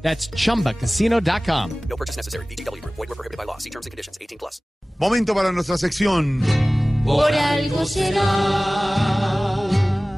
That's chumbacasino.com. No purchase necessary. BGW. Void were prohibited by law. See terms and conditions. 18 plus. Momento para nuestra sección. Por algo será.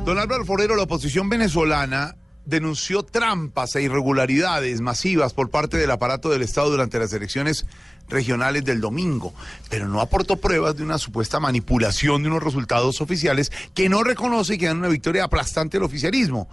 Don Álvaro Forero, la oposición venezolana denunció trampas e irregularidades masivas por parte del aparato del Estado durante las elecciones regionales del domingo, pero no aportó pruebas de una supuesta manipulación de unos resultados oficiales que no reconoce y que dan una victoria aplastante al oficialismo.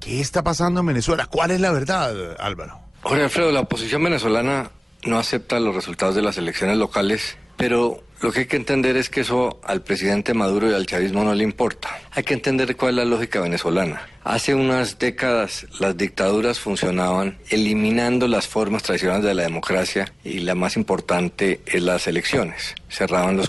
¿Qué está pasando en Venezuela? ¿Cuál es la verdad, Álvaro? Jorge Alfredo, la oposición venezolana no acepta los resultados de las elecciones locales, pero lo que hay que entender es que eso al presidente Maduro y al chavismo no le importa. Hay que entender cuál es la lógica venezolana. Hace unas décadas las dictaduras funcionaban eliminando las formas tradicionales de la democracia y la más importante es las elecciones. Cerraban los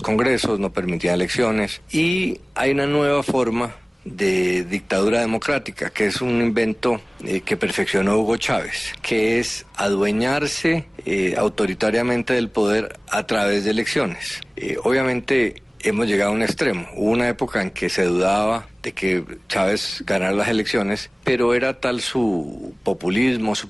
congresos, no permitían elecciones y hay una nueva forma de dictadura democrática, que es un invento eh, que perfeccionó Hugo Chávez, que es adueñarse eh, autoritariamente del poder a través de elecciones. Eh, obviamente hemos llegado a un extremo. Hubo una época en que se dudaba de que Chávez ganara las elecciones, pero era tal su populismo, su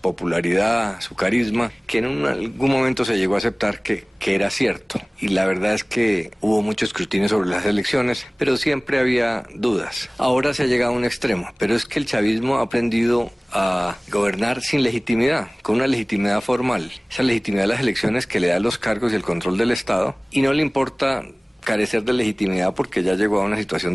popularidad, su carisma, que en un- algún momento se llegó a aceptar que, que era cierto. Y la verdad es que hubo mucho escrutinio sobre las elecciones, pero siempre había dudas. Ahora se ha llegado a un extremo, pero es que el chavismo ha aprendido a gobernar sin legitimidad, con una legitimidad formal. Esa legitimidad de las elecciones que le da los cargos y el control del Estado, y no le importa carecer de legitimidad porque ya llegó a una situación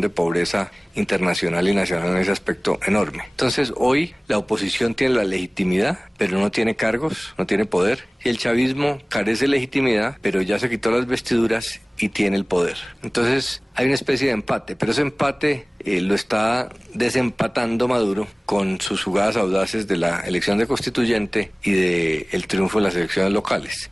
de pobreza internacional y nacional en ese aspecto enorme. Entonces hoy la oposición tiene la legitimidad, pero no tiene cargos, no tiene poder, y el chavismo carece de legitimidad, pero ya se quitó las vestiduras y tiene el poder. Entonces hay una especie de empate, pero ese empate eh, lo está desempatando Maduro con sus jugadas audaces de la elección de constituyente y de el triunfo de las elecciones locales.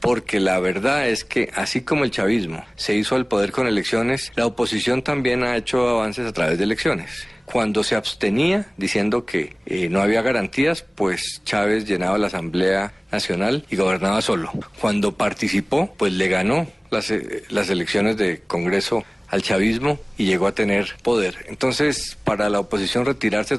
Porque la verdad es que así como el chavismo se hizo al poder con elecciones, la oposición también ha hecho avances a través de elecciones. Cuando se abstenía diciendo que eh, no había garantías, pues Chávez llenaba la Asamblea Nacional y gobernaba solo. Cuando participó, pues le ganó las, eh, las elecciones de Congreso al chavismo y llegó a tener poder. Entonces, para la oposición retirarse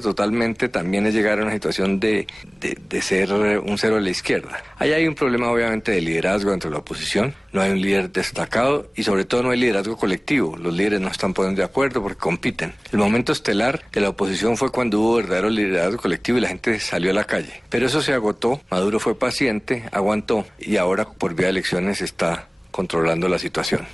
totalmente también es llegar a una situación de, de, de ser un cero a la izquierda. Ahí hay un problema obviamente de liderazgo entre la oposición, no hay un líder destacado y sobre todo no hay liderazgo colectivo. Los líderes no están poniendo de acuerdo porque compiten. El momento estelar de la oposición fue cuando hubo verdadero liderazgo colectivo y la gente salió a la calle. Pero eso se agotó, Maduro fue paciente, aguantó y ahora por vía de elecciones está controlando la situación.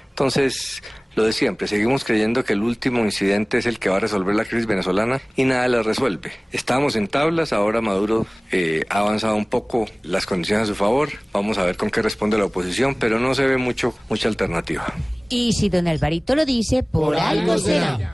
Entonces, lo de siempre, seguimos creyendo que el último incidente es el que va a resolver la crisis venezolana y nada la resuelve. Estábamos en tablas, ahora Maduro eh, ha avanzado un poco las condiciones a su favor, vamos a ver con qué responde la oposición, pero no se ve mucho, mucha alternativa. Y si don Alvarito lo dice, por, algo será.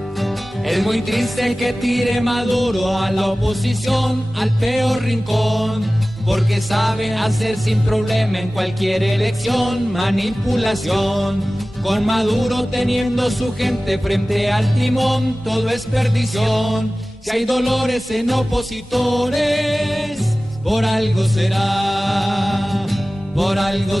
Es muy triste que tire Maduro a la oposición al peor rincón, porque sabe hacer sin problema en cualquier elección manipulación. Con Maduro teniendo su gente frente al timón, todo es perdición. Si hay dolores en opositores, por algo será, por algo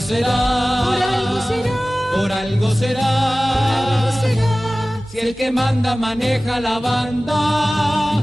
será, Por algo será. por algo será. Por algo será. Si el que manda maneja la banda,